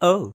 Oh.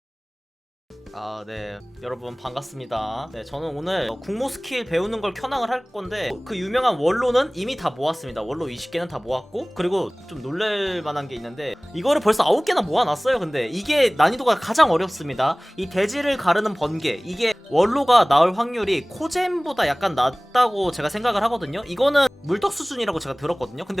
아, 네. 여러분 반갑습니다. 네, 저는 오늘 어, 국모 스킬 배우는 걸 켜낭을 할 건데 그 유명한 원로는 이미 다 모았습니다. 원로 20개는 다 모았고 그리고 좀 놀랄 만한 게 있는데 이거를 벌써 9개나 모아놨어요. 근데 이게 난이도가 가장 어렵습니다. 이 대지를 가르는 번개 이게 원로가 나올 확률이 코잼보다 약간 낮다고 제가 생각을 하거든요. 이거는 물떡 수준이라고 제가 들었거든요. 근데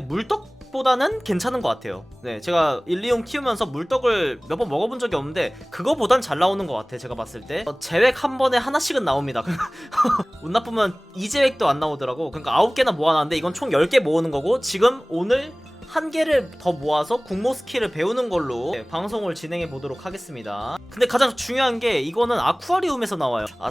물떡보다는 괜찮은 것 같아요. 네, 제가 일리용 키우면서 물떡을 몇 번 먹어본 적이 없는데 그거보단 잘 나오는 것 같아. 제가 봤을 때 어, 제획 한 번에 하나씩은 나옵니다. 운 나쁘면 이제획도 안 나오더라고. 그러니까 9개나 모아놨는데 이건 총 10개 모으는 거고 지금 오늘 한 개를 더 모아서 국모 스킬을 배우는 걸로 네, 방송을 진행해 보도록 하겠습니다. 근데 가장 중요한 게 이거는 아쿠아리움에서 나와요. 아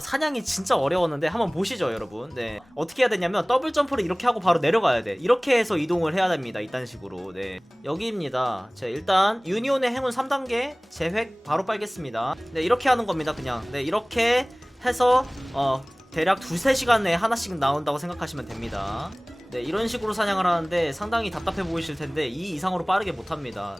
사냥이 진짜 어려웠는데 한번 보시죠, 여러분. 네 어떻게 해야 되냐면 더블 점프를 이렇게 하고 바로 내려가야 돼. 이렇게 해서 이동을 해야 됩니다. 이딴 식으로. 네 여기입니다. 자 일단 유니온의 행운 3단계 재획 바로 빨겠습니다. 네 이렇게 하는 겁니다. 그냥 네 이렇게 해서 어 대략 두세 시간 내에 하나씩 나온다고 생각하시면 됩니다. 네, 이런 식으로 사냥을 하는데 상당히 답답해 보이실 텐데 이 이상으로 빠르게 못 합니다.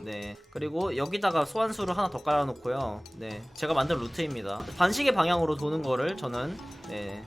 네. 그리고 여기다가 소환수를 하나 더 깔아 놓고요. 네. 제가 만든 루트입니다. 반시계 방향으로 도는 거를 저는 네.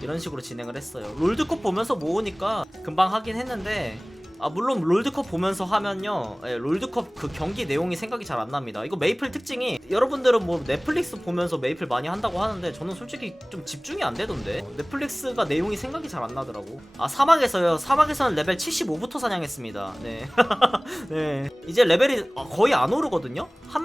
이런 식으로 진행을 했어요. 롤드컵 보면서 모으니까 금방 하긴 했는데 아 물론 롤드컵 보면서 하면요. 예, 롤드컵 그 경기 내용이 생각이 잘 안 납니다. 이거 메이플 특징이 여러분들은 뭐 넷플릭스 보면서 메이플 많이 한다고 하는데 저는 솔직히 좀 집중이 안 되던데. 어, 넷플릭스가 내용이 생각이 잘 안 나더라고. 아 사막에서요. 사막에서는 레벨 75부터 사냥했습니다. 네. 네. 이제 레벨이 아, 거의 안 오르거든요? 한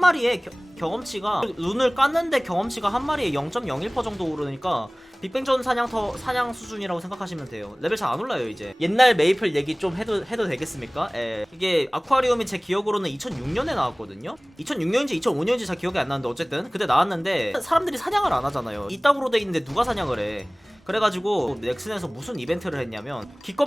마리에 겨- 경험치가 눈을 깠는데 경험치가 한 마리에 0.01% 정도 오르니까 빅뱅전 사냥터 사냥 수준이라고 생각하시면 돼요. 레벨 잘 안 올라요 이제. 옛날 메이플 얘기 좀 해도 해도 되겠습니까? 예. 이게 아쿠아리움이 제 기억으로는 2006년에 나왔거든요. 2006년인지 2005년인지 잘 기억이 안 나는데 어쨌든 그때 나왔는데 사람들이 사냥을 안 하잖아요. 이따구로 돼 있는데 누가 사냥을 해? 그래가지고 넥슨에서 무슨 이벤트를 했냐면 기껏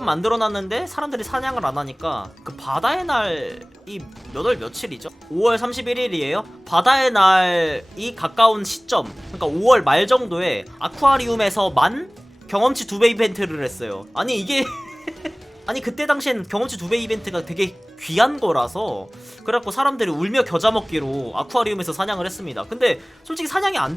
만들어놨는데 사람들이 사냥을 안 하니까 그 바다의 날이 몇 월 며칠이죠? 5월 31일이에요. 바다의 날이 가까운 시점, 그러니까 5월 말 정도에 아쿠아리움에서만 경험치 두 배 이벤트를 했어요. 아니 이게 아니 그때 당시엔 경험치 두 배 이벤트가 되게 귀한 거라서 그래갖고 사람들이 울며 겨자 먹기로 아쿠아리움에서 사냥을 했습니다. 근데 솔직히 사냥이 안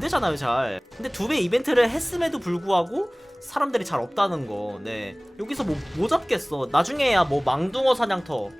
되잖아요, 잘. 근데 두 배 이벤트를 했음에도 불구하고 사람들이 잘 없다는 거. 네. 여기서 뭐, 뭐 잡겠어. 나중에야 뭐 망둥어 사냥터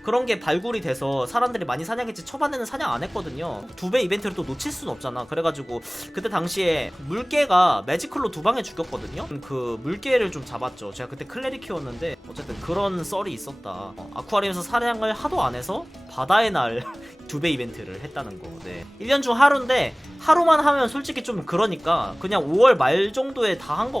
그런 게 발굴이 돼서 사람들이 많이 사냥했지 초반에는 사냥 안 했거든요. 두 배 이벤트를 또 놓칠 순 없잖아. 그래가지고 그때 당시에 물개가 매지컬로 두 방에 죽였거든요. 그 물개를 좀 잡았죠. 제가 그때 클레리 키웠는데 어쨌든 그런 썰이 있었다. 어, 아쿠아리움에서 사냥을 하도 안 해서 바다의 날 두 배 이벤트를 했다는 거. 네. 1년 중 하루인데 하루만 하면 솔직히 좀 그러니까 그냥 5월 말 정도에 다 한 것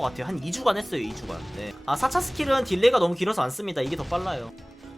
같아요. 한 2주간 했어요. 2주간. 네. 아 4차 스킬은 딜레이가 너무 길어서 안 씁니다. 이게 더 빨라요.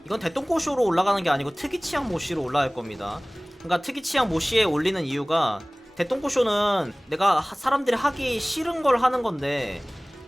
이건 대똥꼬쇼로 올라가는 게 아니고 특이 취향 모시로 올라갈 겁니다. 그러니까 특이 취향 모시에 올리는 이유가 대똥꼬쇼는 내가 하- 사람들이 하기 싫은 걸 하는 건데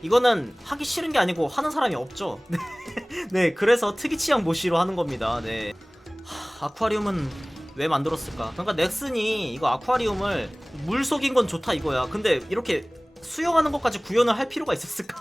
이거는 하기 싫은 게 아니고 하는 사람이 없죠. 네, 네 그래서 특이 취향 모시로 하는 겁니다. 네. 하, 아쿠아리움은 왜 만들었을까? 그러니까 넥슨이 이거 아쿠아리움을 물 속인 건 좋다 이거야. 근데 이렇게 수영하는 것까지 구현을 할 필요가 있었을까?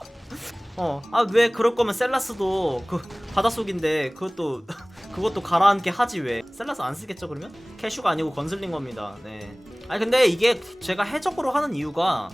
어, 아 왜 그럴 거면 셀라스도 그 바닷속인데 그것도 그것도 가라앉게 하지 왜? 셀라스 안 쓰겠죠 그러면? 캐슈가 아니고 건슬링 겁니다. 네. 아니 근데 이게 제가 해적으로 하는 이유가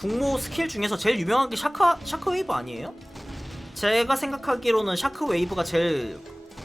국모 스킬 중에서 제일 유명한 게 샤크 웨이브 아니에요? 제가 생각하기로는 샤크 웨이브가 제일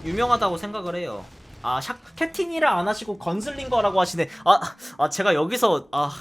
유명하다고 생각을 해요. 아, 샤, 캡틴이라 안 하시고 건슬링거라고 하시네. 아, 아, 제가 여기서, 아,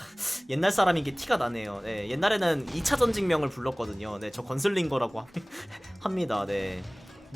옛날 사람인 게 티가 나네요. 네, 옛날에는 2차 전직명을 불렀거든요. 네, 저 건슬링거라고 합- 합니다. 네.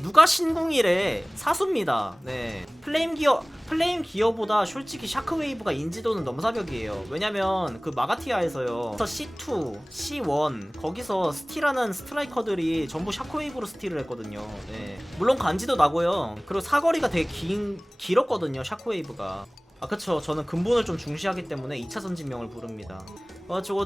누가 신궁이래 사수입니다. 네. 플레임 기어 플레임 기어보다 솔직히 샤크웨이브가 인지도는 넘사벽이에요. 왜냐면 그 마가티아에서요. C2, C1 거기서 스틸하는 스트라이커들이 전부 샤크웨이브로 스틸을 했거든요. 네. 물론 간지도 나고요. 그리고 사거리가 되게 긴 길었거든요. 샤크웨이브가. 아 그쵸 저는 근본을 좀 중시하기 때문에 2차 선진명을 부릅니다 어 저거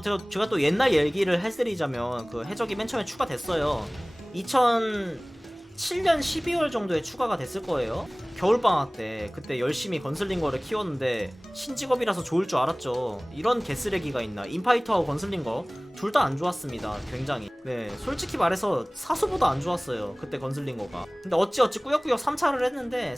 제가, 제가 또 옛날 얘기를 해드리자면 그 해적이 맨 처음에 추가됐어요 2000 2017년 12월 정도에 추가가 됐을 거예요. 겨울방학 때 그때 열심히 건슬링거를 키웠는데 신직업이라서 좋을 줄 알았죠. 이런 개쓰레기가 있나? 인파이터하고 건슬링거 둘 다 안 좋았습니다. 굉장히. 네, 솔직히 말해서 사수보다 안 좋았어요. 그때 건슬링거가. 근데 어찌어찌 꾸역꾸역 3차를 했는데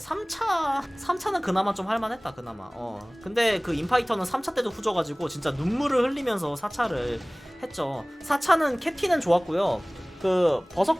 3차 3차는 그나마 좀 할만했다. 그나마. 어. 근데 그 인파이터는 3차 때도 후져가지고 진짜 눈물을 흘리면서 4차를 했죠. 4차는 캡틴은 좋았고요. 그 버섯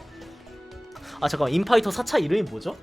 아 잠깐 인파이터 4차 이름이 뭐죠?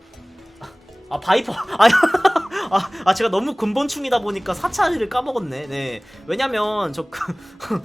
아 바이퍼. 아, 아, 아 제가 너무 근본충이다 보니까 4차를 까먹었네. 네. 왜냐면 저 그,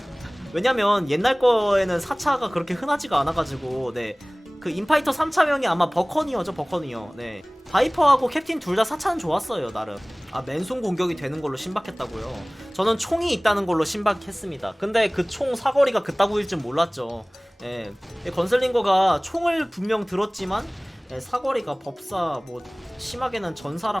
왜냐면 옛날 거에는 4차가 그렇게 흔하지가 않아가지고 네 그 인파이터 3차명이 아마 버커니어죠 버커니어. 네. 바이퍼하고 캡틴 둘 다 4차는 좋았어요 나름. 아 맨손 공격이 되는 걸로 신박했다고요? 저는 총이 있다는 걸로 신박했습니다. 근데 그 총 사거리가 그따구일 줄 몰랐죠. 예, 건슬링거가 총을 분명 들었지만 예, 사거리가 법사 뭐 심하게는 전사랑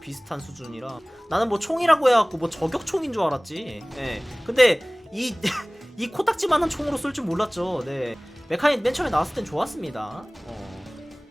비슷한 수준이라. 나는 뭐 총이라고 해갖고 뭐 저격총인 줄 알았지. 예, 근데 이 이 코딱지만한 총으로 쏠 줄 몰랐죠. 네, 메카닉 맨 처음에 나왔을 땐 좋았습니다. 어.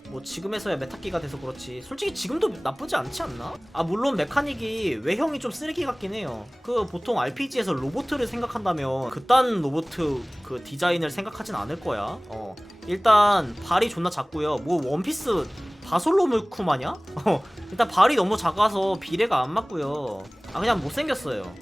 뭐 지금에서야 메타기가 돼서 그렇지. 솔직히 지금도 나쁘지 않지 않나? 아 물론 메카닉이 외형이 좀 쓰레기 같긴 해요. 그 보통 RPG에서 로보트를 생각한다면 그딴 로보트 그 디자인을 생각하진 않을 거야. 어. 일단 발이 존나 작고요. 뭐 원피스 바솔로 물쿠 마냐? 어. 일단 발이 너무 작아서 비례가 안 맞고요. 아 그냥 못생겼어요.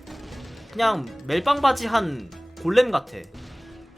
그냥 멜빵 바지 한 골렘 같아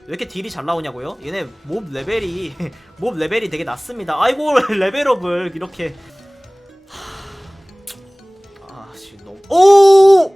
왜 이렇게 딜이 잘 나오냐고요? 얘네 몹 레벨이 몹 레벨이 되게 낮습니다. 아이고 레벨업을 이렇게 아씨 너무 오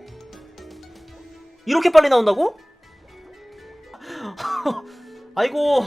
이렇게 빨리 나온다고? 아이고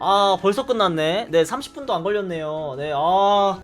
아 벌써 끝났네. 네 30분도 안 걸렸네요. 네 아.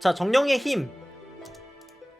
자 정령의 힘.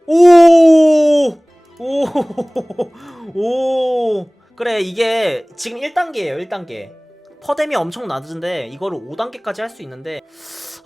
오! 오, 오, 그래, 이게 지금 1단계예요, 1단계. 퍼뎀이 엄청 낮은데, 이거를 5단계까지 할 수 있는데,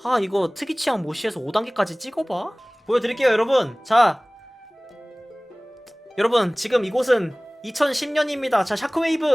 아, 이거 특이 취향 모시에서 5단계까지 찍어봐? 보여드릴게요, 여러분. 자, 여러분, 지금 이곳은 2010년입니다. 자, 샤크웨이브.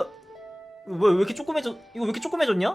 왜, 왜 이렇게 조그매져, 이거 왜 이렇게 조그매졌냐?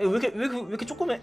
에, 왜 이렇게, 왜, 이렇게- 왜 이렇게 조그매,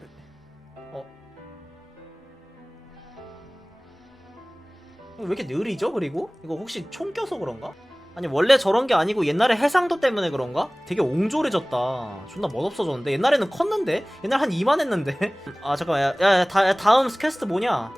왜 이렇게 느리죠? 그리고 이거 혹시 총 껴서 그런가? 아니 원래 저런 게 아니고 옛날에 해상도 때문에 그런가? 되게 옹졸해졌다. 존나 멋없어졌는데 옛날에는 컸는데 옛날 한 이만했는데. 아 잠깐만 야, 야, 야, 다, 야 다음 퀘스트 뭐냐?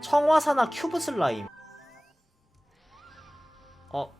청화사나 큐브 슬라임. 어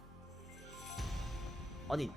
아니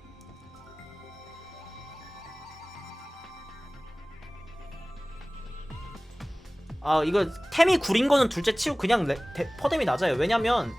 아 이거 템이 구린 거는 둘째 치고 그냥 레, 데, 퍼뎀이 낮아요. 왜냐면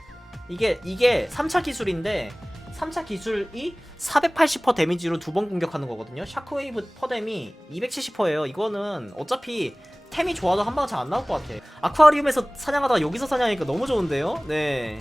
이게 이게 3차 기술인데 3차 기술이 480% 데미지로 두 번 공격하는 거거든요. 샤크웨이브 퍼뎀이 270%예요. 이거는 어차피 템이 좋아도 한방잘안 나올 것 같아 아쿠아리움에서 사냥하다가 여기서 사냥하니까 너무 좋은데요? 네.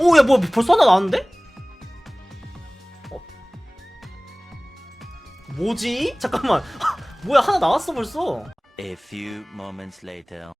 오 야 뭐 벌써 하나 나왔는데? 어. 뭐지? 잠깐만. 뭐야 하나 나왔어 벌써 A few moments later.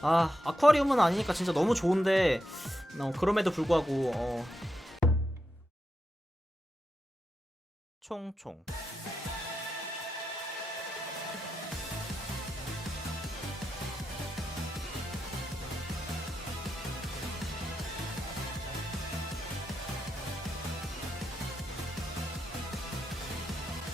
아 아쿠아리움은 아니니까 진짜 너무 좋은데 어, 그럼에도 불구하고 어. 총총